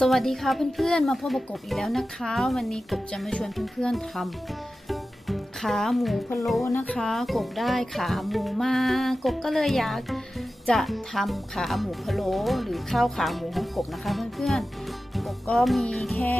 สวัสดีค่ะเพื่อนๆ มาพบกับกบอีกแล้วนะคะ วันนี้กบจะมาชวนเพื่อนๆทำขาหมูพะโล้นะคะ กบได้ขาหมูมากบก็เลยอยากจะทำขาหมูพะโล้หรือข้าวขาหมูของกบนะคะเพื่อนๆกบก็มีแค่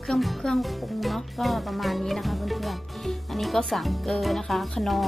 เครื่องเครื่องปรุงเนาะก็ประมาณนี้นะคะเพื่อนๆอันนี้ก็สั่งเกลือนะคะ ขนอ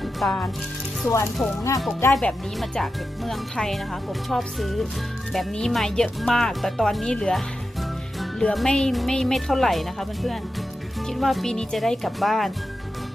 น้ำตาล ส่วนผงอะกบได้แบบนี้มาจากเมืองไทยนะคะกบชอบซื้อแบบนี้มาเยอะมาก แต่ตอนนี้เหลือเหลือไม่ไม่ไม่เท่าไหร่นะคะเพื่อนๆคิดว่าปีนี้จะได้กลับบ้าน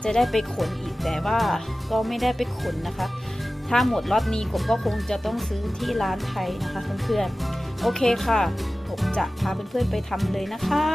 จะได้ไปขนอีกแต่ว่าก็ไม่ได้ไปขนนะคะ ถ้าหมดล็อตนี้กบก็คงจะต้องซื้อที่ร้านไทยนะคะเพื่อนๆโอเคค่ะกบจะพาเพื่อนๆไปทำเลยนะคะ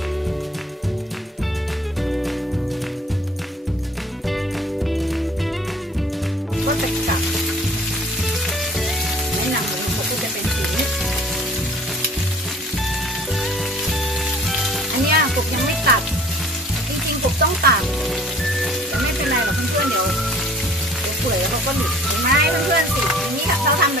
นี้เ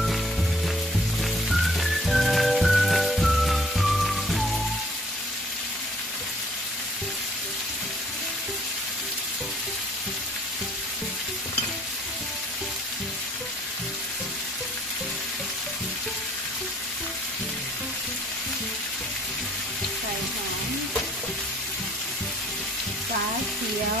ขียว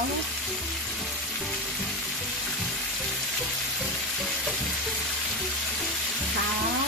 ขาว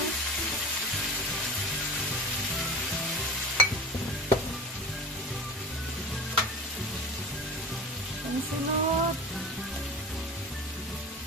เป็นสโนด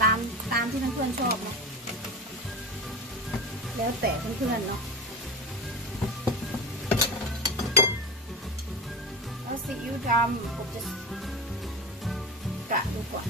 ตามตามที่เพื่อนๆชอบเนาะแล้วแต่เพื่อนๆเนาะแล้วซีอิ๊วดำผมจะ กะดูก่อน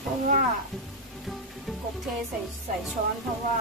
เพราะว่ากบเทใส่ใส่ช้อนเพราะว่า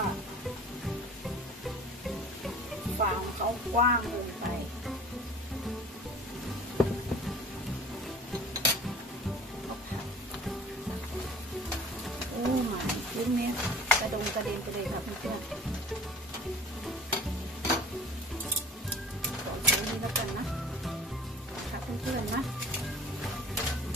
ฝาของเขากว้างเกินไปโอ้หมายลูกเนี้ยกระดงกระเด็นไปเลยครับเพื่อน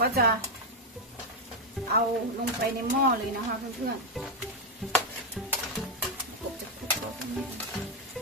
ก็จะเอาลงไปในหม้อเลยนะคะเพื่อนๆ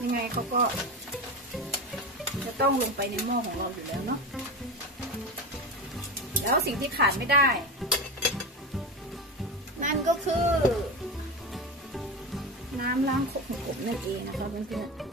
ยังไงเขาก็ จะต้องลงไปในหม้อของเราอยู่แล้วเนาะแล้วสิ่งที่ขาดไม่ได้ นั่นก็คือ น้ำล้างของกบนั่นเองนะคะเพื่อนๆ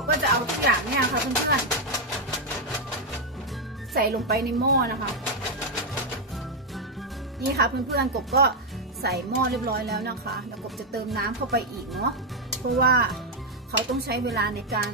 บก็จะเอาทุกอย่างเนี่ยค่ะเพื่อนๆใส่ลงไปในหม้อนะคะ นี่ค่ะเพื่อนๆกบก็ใส่หม้อเรียบร้อยแล้วนะคะแล้วกบจะเติมน้ำเข้าไปอีกเนาะเพราะว่าเขาต้องใช้เวลาในการ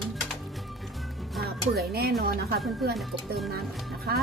เปื่อยแน่นอนนะคะ เพื่อนๆเดี๋ยวกบเติมน้ำนะคะ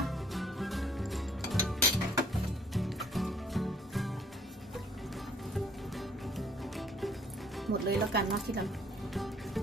หมดเลยแล้วกันเนาะที่ลำ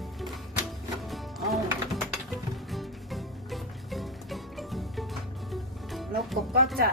แล้วกบก็จะ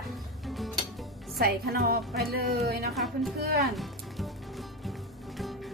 ใส่ขนอไปเลยนะคะเพื่อน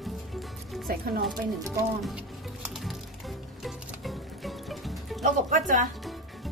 ๆ ใส่ขนอไปหนึ่งก้อนแล้วกบก็จะ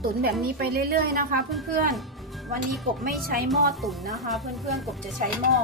ตุ๋นแบบนี้ไปเรื่อยๆนะคะเพื่อนๆ วันนี้กบไม่ใช้หม้อตุ๋นนะคะ เพื่อนๆกบจะใช้หม้อ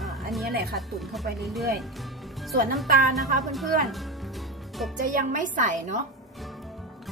อ,อันนี้แหละค่ะตุ๋นเข้าไปเรื่อยๆ ส่วนน้ำตาลนะคะเพื่อนๆ บจะยังไม่ใส่เนาะ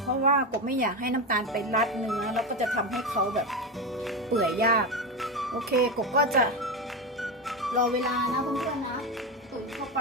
เพราะว่ากบไม่อยากให้น้ำตาลไปรัดเนื้อแล้วก็จะทำให้เขาแบบเปื่อยยาก โอเคกบก็จะรอเวลานะเพื่อนๆนะตุ๋นเข้าไป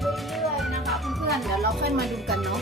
เรื่อยๆนะคะเพื่อนๆเดี๋ยวเราค่อยมาดูกันเนาะ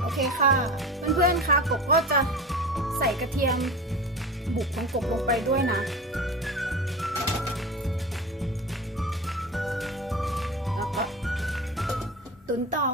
โอเคค่ะ เพื่อนๆคะกบก็จะใส่กระเทียมบุกของกบลงไปด้วยนะ ตุนต่อ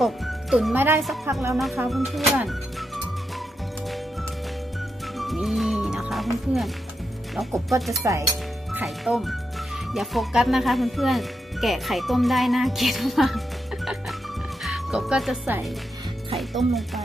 กบตุนไม่ได้สักพักแล้วนะคะเพื่อนๆนี่นะคะเพื่อนๆแล้วกบก็จะใส่ไข่ต้ม อย่าโฟกัสนะคะเพื่อนๆแกะไข่ต้มได้น่าเกลียดมากกบก็จะใส่ไข่ต้มลงไป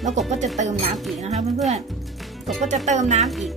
แล้วกบก็จะเติมน้ำอีกนะคะเพื่อนๆกบก็จะเติมน้ำอีก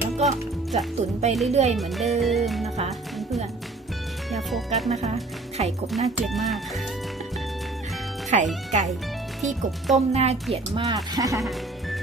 แล้วก็จะตุ๋นไปเรื่อยๆ เหมือนเดิมนะคะ โฟกัสนะคะ ไข่กบน่าเกลียดมาก ไข่ไก่ที่กบต้มน่าเกลียดมาก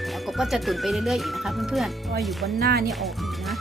แล้วกบก็จะตุ๋นไปเรื่อยๆอีกนะคะ เพื่อนๆพราะว่าอยู่บนหน้านี่ออกอีกนะ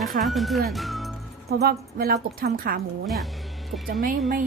นะคะ เพื่อนๆ เพราะว่าเวลากบทำขาหมูเนี่ย กบจะไม่ไม่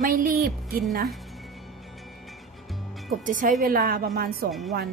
ไม่รีบกินนะ กบจะใช้เวลาประมาณสองวัน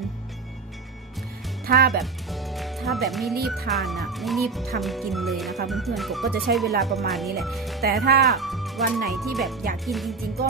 ถ้าแบบ ถ้าแบบไม่รีบทานนะไม่รีบทำกินเลยนะคะเพื่อนๆกบก็จะใช้เวลาประมาณนี้แหละ แต่ถ้าวันไหนที่แบบอยากกินจริง ๆ ก็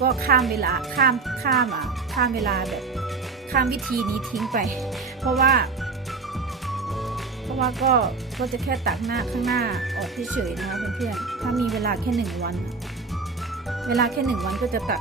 ก็ข้ามเวลาข้ามข้ามอะข้ามเวลาแบบข้ามวิธีนี้ทิ้งไป เพราะว่า เพราะว่าก็ก็จะแค่ตักหน้าข้างหน้าออกเฉยๆนะคะเพื่อนๆถ้ามีเวลาแค่หนึ่งวัน เวลาแค่หนึ่งวันก็จะตัก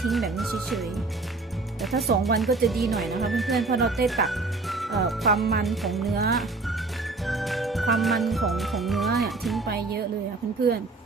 ทิ้งแบบนี้เฉยๆแต่ถ้าสองวันก็จะดีหน่อยนะคะเพื่อนๆเพราะเราได้ตัก ความมันของเนื้อ ความมันของของเนื้อเนี่ยทิ้งไปเยอะเลยอะเพื่อนๆ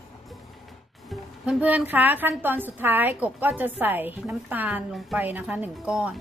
เพื่อนๆ คะขั้นตอนสุดท้ายกบก็จะใส่น้ำตาลลงไปนะคะหนึ่งก้อน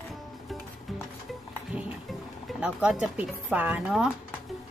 แล้วก็จะปิดฝาเนาะ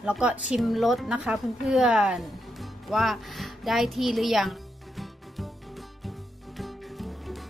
แล้วก็ชิมรสนะคะเพื่อนๆ ว่าได้ที่หรือยัง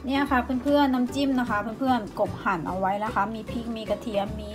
เนี่ยค่ะเพื่อนๆน้ำจิ้มนะคะเพื่อนๆกบหั่นเอาไว้นะคะ มีพริกมีกระเทียมมี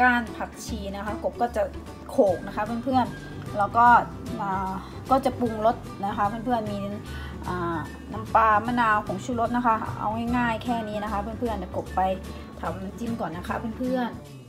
ก้านผักชีนะคะกบก็จะโขกนะคะเพื่อนๆแล้วก็ก็จะปรุงรสนะคะเพื่อนๆมีน้ำปลามะนาวผงชูรสนะคะ เอาง่ายๆแค่นี้นะคะ เพื่อนๆเดี๋ยวกบไปทำน้ำจิ้มก่อนนะคะเพื่อนๆ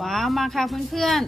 ว้าวมาค่ะเพื่อน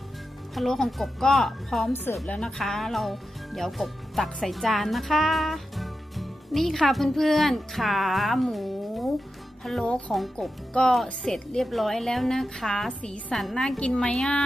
ๆพะโล้ของกบก็พร้อมเสิร์ฟแล้วนะคะ เราเดี๋ยวกบตักใส่จานนะคะ นี่ค่ะเพื่อนๆขาหมู พะโล้ของกบก็เสร็จเรียบร้อยแล้วนะคะ สีสันน่ากินไหมอะ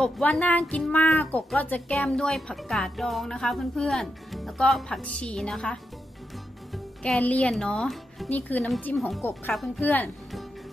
กบว่าน่ากินมากกบก็จะแก้มด้วยผักกาดดองนะคะเพื่อนๆ แล้วก็ผักชีนะคะ แกเลี่ยนเนาะนี่คือน้ำจิ้มของกบค่ะเพื่อน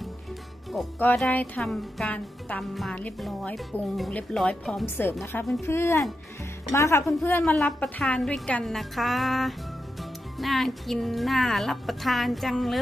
ๆ กบก็ได้ทำการตำมาเรียบร้อยปรุงเรียบร้อยพร้อมเสิร์ฟนะคะเพื่อนๆ มาค่ะเพื่อนๆมารับประทานด้วยกันนะคะ น่ากินน่ารับประทานจังเล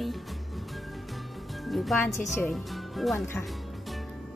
ย อยู่บ้านเฉยๆอ้วนค่ะ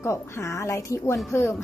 ก็หาอะไรที่อ้วนเพิ่ม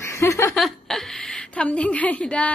ทำยังไงได้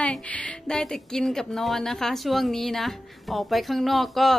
ได้แต่กินกับนอนนะคะ ช่วงนี้นะ ออกไปข้างนอกก็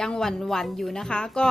ยังหวั่นๆอยู่นะคะ ก็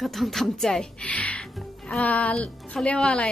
ก็ต้องทำใจเขาเรียกว่าอะไร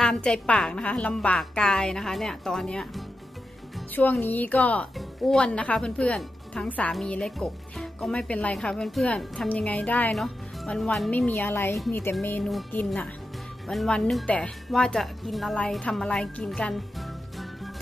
ตามใจปากนะคะลำบากกายนะคะเนี่ยตอนเนี้ยช่วงนี้ก็อ้วนนะคะเพื่อนๆทั้งสามีและกบ ก็ไม่เป็นไรค่ะเพื่อนๆทำยังไงได้เนาะวันๆไม่มีอะไรมีแต่เมนูกินอะวันๆนึกแต่ว่าจะกินอะไรทำอะไรกินกัน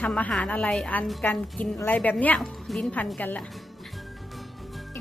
ทำอาหารอะไรอันกันกินอะไรแบบเนี้ยลิ้นพันกันละ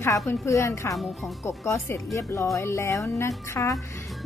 ค่ะเพื่อนๆขาหมูของกบก็เสร็จเรียบร้อยแล้วนะคะ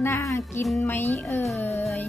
น่ากินไหมเอ่ย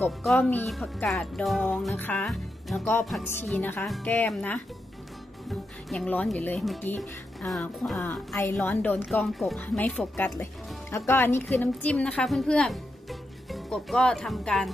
กบก็มีผักกาดดองนะคะ แล้วก็ผักชีนะคะ แก้มนะ ยังร้อนอยู่เลยเมื่อกี้ไอร้อนโดนกล้องกบไม่โฟกัสเลย แล้วก็อันนี้คือน้ำจิ้มนะคะเพื่อนๆ กบก็ทำการ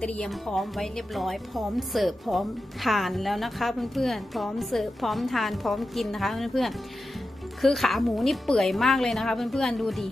เตรียมพร้อมไว้เรียบร้อย พร้อมเสิร์ฟพร้อมทานแล้วนะคะเพื่อนๆ พร้อมเสิร์ฟพร้อมทานพร้อมกินนะคะเพื่อนๆ คือขาหมูนี่เปื่อยมากเลยนะคะเพื่อนๆ ดูดี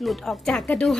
หลุดออกจากกระดูก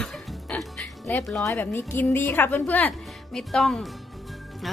เรียบร้อยแบบนี้กินดีค่ะเพื่อนๆไม่ต้องอ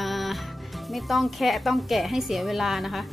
ไม่ต้องแค่ต้องแกะให้เสียเวลานะคะ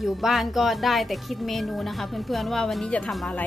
อยู่บ้านก็ได้แต่คิดเมนูนะคะเพื่อนๆว่าวันนี้จะทำอะไร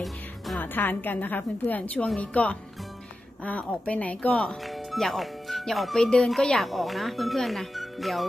ทานกันนะคะเพื่อนๆช่วงนี้ก็ออกไปไหนก็อยากออกอยากออกไปเดินก็อยากออกนะเพื่อนๆนะเดี๋ยว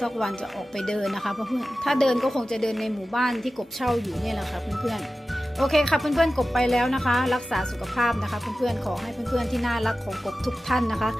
สักวันจะออกไปเดินนะคะเพื่อนๆถ้าเดินก็คงจะเดินในหมู่บ้านที่กบเช่าอยู่เนี่ยแหละค่ะเพื่อนๆ โอเคค่ะเพื่อนๆกบไปแล้วนะคะ รักษาสุขภาพนะคะ เพื่อนๆขอให้เพื่อนๆที่น่ารักของกบทุกท่านนะคะ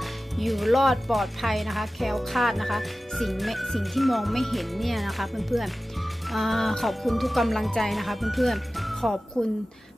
อยู่รอดปลอดภัยนะคะ แคล้วคลาดนะคะ สิ่งสิ่งที่มองไม่เห็นเนี่ยนะคะเพื่อนๆขอบคุณทุกกำลังใจนะคะเพื่อนๆขอบคุณ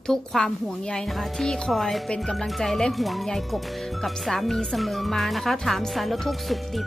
ทุกความห่วงใยนะคะ ที่คอยเป็นกำลังใจและห่วงใยกบกับสามีเสมอมานะคะ ถามสารทุกสุขดิบ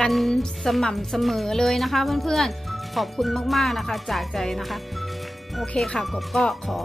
กันสม่ำเสมอเลยนะคะ เพื่อนๆขอบคุณมากๆนะคะ จากใจนะคะ โอเคค่ะกบก็ขอ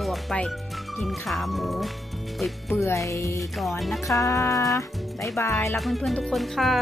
ตัวไปกินขาหมูเปื่อยๆก่อนนะคะ บ๊ายบาย รักเพื่อนๆทุกคนค่ะ